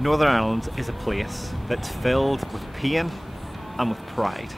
Northern Ireland is a place that's filled with pain and with pride.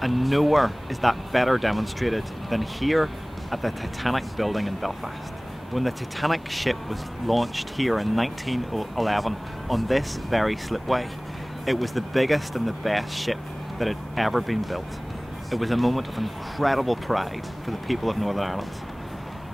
And nowhere is that better demonstrated than here at the Titanic building in Belfast. When the Titanic ship was launched here in 1911 on this very slipway, it was the biggest and the best ship that had ever been built. It was a moment of incredible pride for the people of Northern Ireland.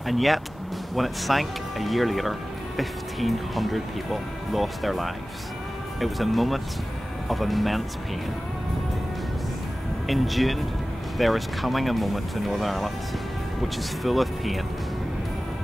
And yet, when it sank a year later, 1,500 people lost their lives. It was a moment of immense pain. In June, there is coming a moment to Northern Ireland which is full of pain,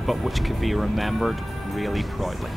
but which could be remembered really proudly.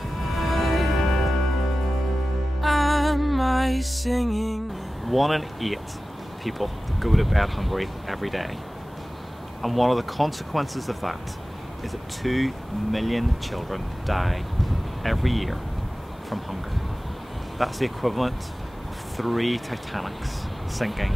Am I singing? One in eight people go to bed hungry every day. And one of the consequences of that is that 2 million children die every year from hunger. That's the equivalent of three Titanics sinking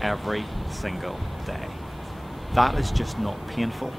every single day. That is just not painful.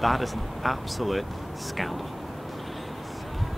That is an absolute scandal.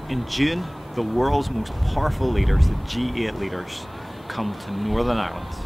In June, the world's most powerful leaders, the G8 leaders, come to Northern Ireland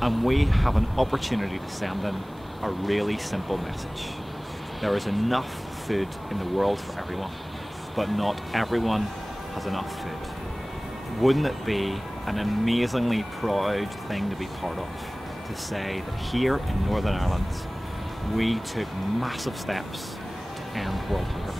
and we have an opportunity to send them a really simple message. There is enough food in the world for everyone, but not everyone has enough food. Wouldn't it be an amazingly proud thing to be part of? To say that here in Northern Ireland, we took massive steps to end world hunger.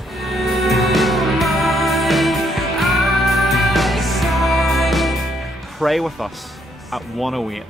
Pray with us at 108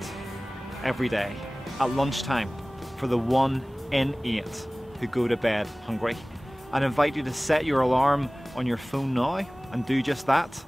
every day at lunchtime for the one in eight who go to bed hungry. I'd invite you to set your alarm on your phone now and do just that.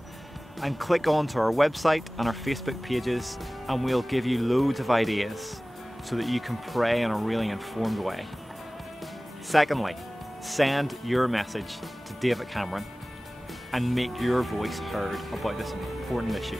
And click on to our website and our Facebook pages, and we'll give you loads of ideas so that you can pray in a really informed way. Secondly, send your message to David Cameron and make your voice heard about this important issue.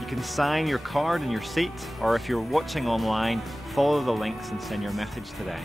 You can sign your card in your seat, or if you're watching online, follow the links and send your message today.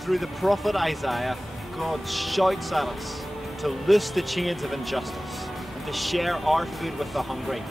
Through the prophet Isaiah, God shouts at us to loose the chains of injustice and to share our food with the hungry.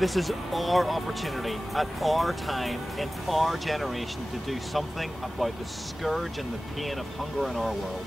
This is our opportunity at our time in our generation to do something about the scourge and the pain of hunger in our world.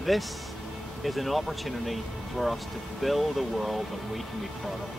This is an opportunity for us to build a world that we can be proud of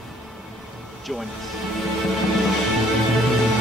join us.